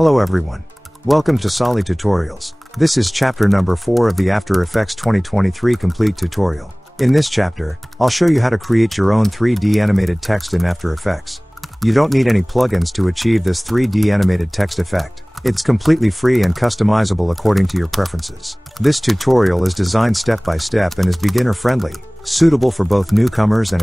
Hello everyone. Welcome to Salih Tutorials. This is chapter number 4 of the After Effects 2023 complete tutorial. In this chapter, I'll show you how to create your own 3D animated text in After Effects. You don't need any plugins to achieve this 3D animated text effect. It's completely free and customizable according to your preferences. This tutorial is designed step by step and is beginner friendly, suitable for both newcomers and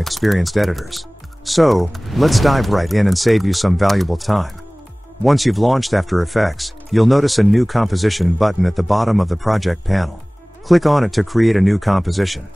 experienced editors. So, let's dive right in and save you some valuable time. Once you've launched After Effects, you'll notice a new composition button at the bottom of the project panel. Click on it to create a new composition.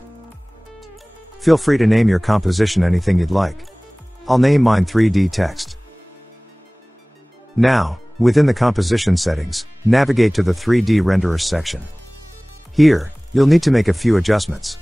Feel free to name your composition anything you'd like. I'll name mine 3D text. Now, within the composition settings, navigate to the 3D renderer section. Here, you'll need to make a few adjustments.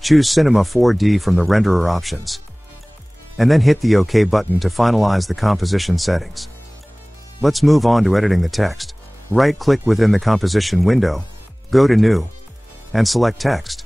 Choose Cinema 4D from the renderer options. And then hit the OK button to finalize the composition settings. Let's move on to editing the text. Right click within the composition window, go to New, and select Text.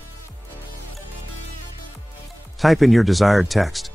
Type in your desired text.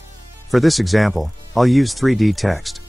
For this example, I'll use 3D text.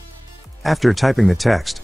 After typing the text,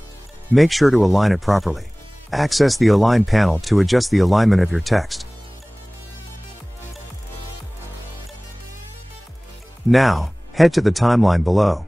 make sure to align it properly. Access the Align panel to adjust the alignment of your text. Now, head to the timeline below.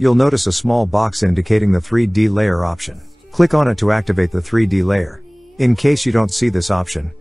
You'll notice a small box indicating the 3D layer option. Click on it to activate the 3D layer. In case you don't see this option,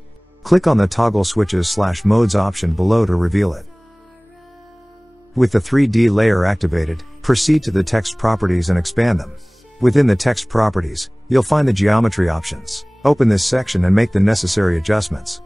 click on the toggle switches slash modes option below to reveal it. With the 3D layer activated, proceed to the text properties and expand them. Within the text properties, you'll find the geometry options. Open this section and make the necessary adjustments.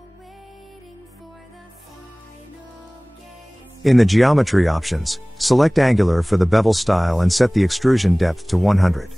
In the geometry options, select angular for the bevel style and set the extrusion depth to 100.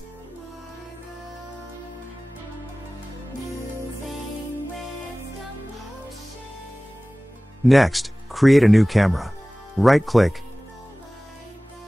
Next, create a new camera. Right click,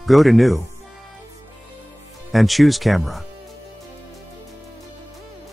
go to new, and choose camera.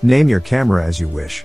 Name your camera as you wish.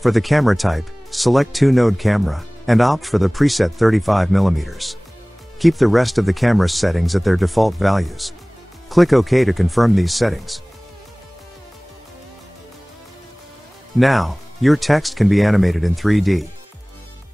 For the camera type, select 2 node camera and opt for the preset 35mm. Keep the rest of the camera's settings at their default values. Click OK to confirm these settings. Now, your text can be animated in 3D.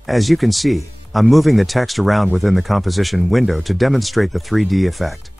As you can see, I'm moving the text around within the composition window to demonstrate the 3D effect.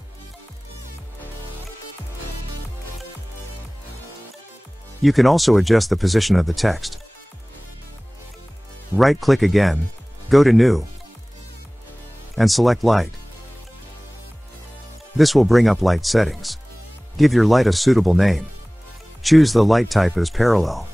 You can also adjust the position of the text. Right click again, go to New, and select Light. This will bring up light settings. Give your light a suitable name. Choose the light type as parallel.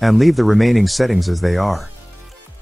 And leave the remaining settings as they are.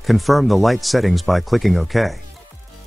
Confirm the light settings by clicking OK.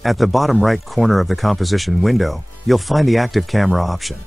At the bottom right corner of the composition window, you'll find the active camera option.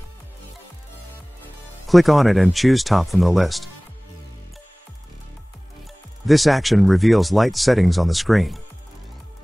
Click on it and choose top from the list. This action reveals light settings on the screen.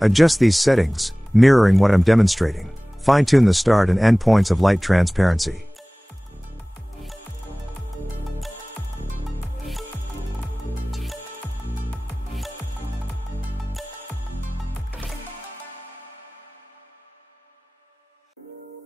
Adjust these settings, mirroring what I'm demonstrating. Fine-tune the start and end points of light transparency.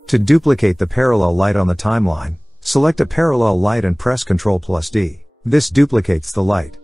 To duplicate the parallel light on the timeline, select a parallel light and press Ctrl plus D. This duplicates the light.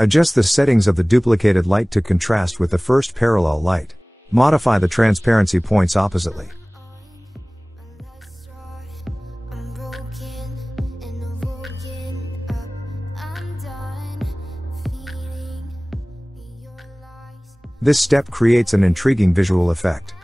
Adjust the settings of the duplicated light to contrast with the first parallel light. Modify the transparency points oppositely. This step creates an intriguing visual effect.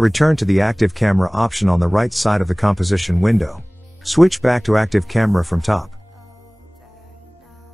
Return to the active camera option on the right side of the composition window. Switch back to active camera from top.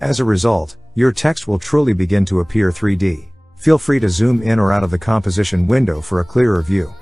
As a result, your text will truly begin to appear 3D. Feel free to zoom in or out of the composition window for a clearer view.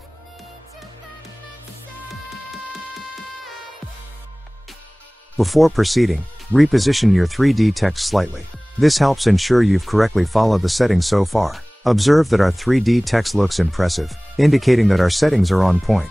Before proceeding, reposition your 3D text slightly. This helps ensure you've correctly followed the settings so far. Observe that our 3D text looks impressive, indicating that our settings are on point.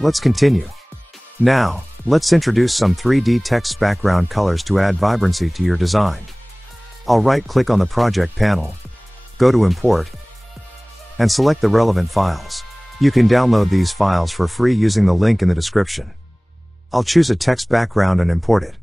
Let's continue. Now, let's introduce some 3D text background colors to add vibrancy to your design. I'll right click on the project panel, go to import, and select the relevant files. You can download these files for free using the link in the description. I'll choose a text background and import it.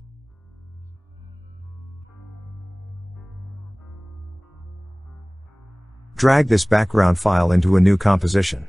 Drag this background file into a new composition.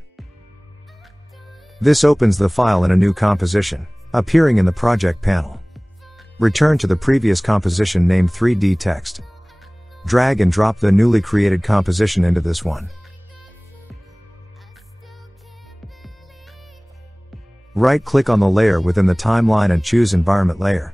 This opens the file in a new composition, appearing in the project panel. Return to the previous composition named 3D text. Drag and drop the newly created composition into this one. Right click on the layer within the timeline and choose environment layer.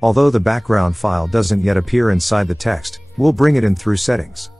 Although the background file doesn't yet appear inside the text, we'll bring it in through settings.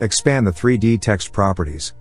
Expand the 3D text properties.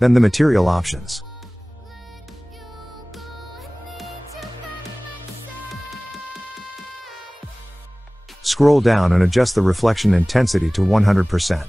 Then the material options. Scroll down and adjust the reflection intensity to 100%.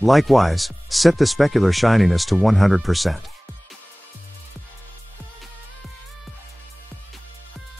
Likewise, set the specular shininess to 100%.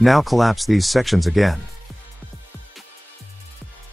Now collapse these sections again.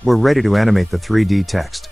We're ready to animate the 3D text.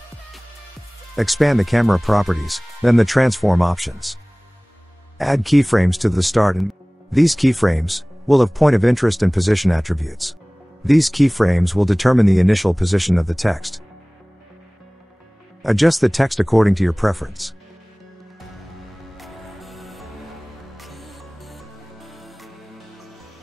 Expand the camera properties, then the transform options. Add keyframes to the start and these keyframes will have point of interest and position attributes. These keyframes will determine the initial position of the text. Adjust the text according to your preference.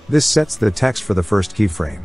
This sets the text for the first keyframe.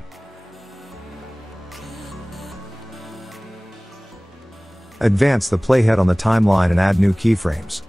Advance the playhead on the timeline and add new keyframes.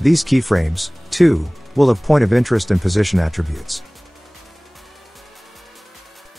These keyframes, too, will have point of interest and position attributes.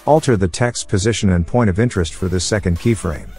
Alter the text position and point of interest for this second keyframe.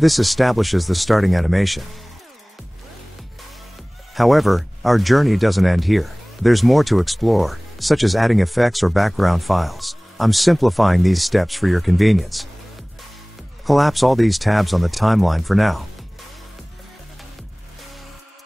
This establishes the starting animation. However, our journey doesn't end here. There's more to explore, such as adding effects or background files. I'm simplifying these steps for your convenience. Collapse all these tabs on the timeline for now.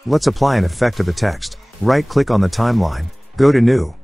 Let's apply an effect to the text. Right click on the timeline, go to New,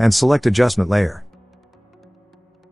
and select Adjustment Layer.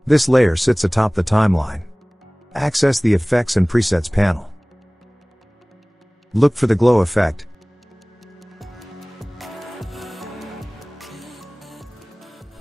This layer sits atop the timeline. Access the Effects and Presets panel. Look for the glow effect.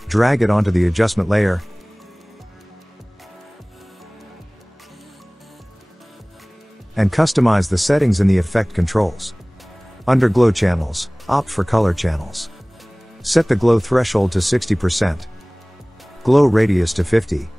Drag it onto the adjustment layer. And customize the settings in the effect controls. Under glow channels, opt for color channels. Set the glow threshold to 60%. Glow radius to 50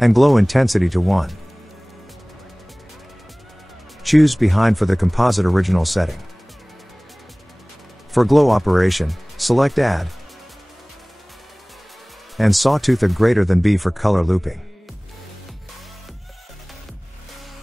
and glow intensity to 1. Choose behind for the composite original setting. For glow operation, select add and sawtooth a greater than B for color looping.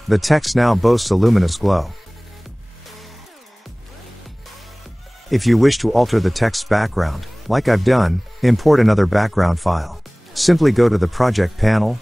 The text now boasts a luminous glow. If you wish to alter the text's background, like I've done, import another background file. Simply go to the project panel,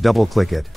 double click it,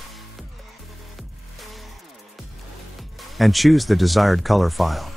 and choose the desired color file.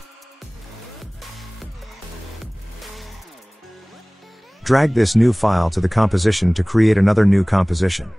Drag this new file to the composition to create another new composition.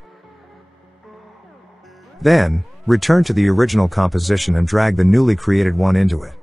Then, return to the original composition and drag the newly created one into it.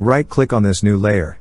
Right click on this new layer.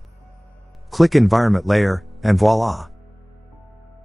Click Environment Layer, and voila!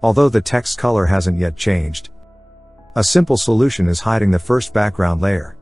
Although the text color hasn't yet changed. A simple solution is hiding the first background layer.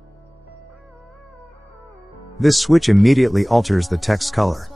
This switch immediately alters the text color.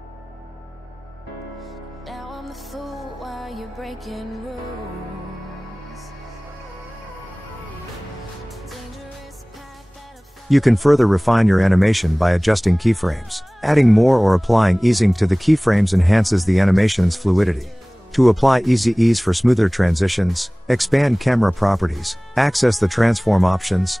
You can further refine your animation by adjusting keyframes. Adding more or applying easing to the keyframes enhances the animation's fluidity. To apply easy ease for smoother transitions, expand camera properties, access the transform options,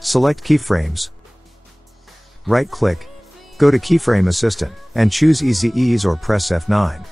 select keyframes, right click, go to keyframe assistant, and choose easy ease or press F9.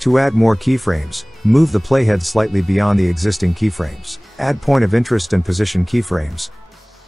To add more keyframes, move the playhead slightly beyond the existing keyframes. Add point of interest and position keyframes.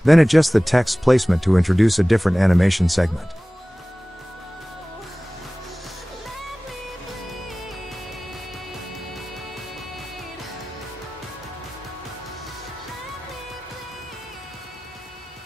Then adjust the text placement to introduce a different animation segment.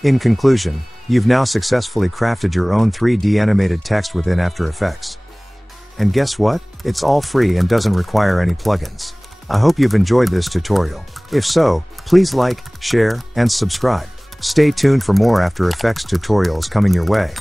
In conclusion, you've now successfully crafted your own 3D animated text within After Effects. And guess what? It's all free and doesn't require any plugins. I hope you've enjoyed this tutorial. If so, please like, share, and subscribe. Stay tuned for more After Effects tutorials coming your way.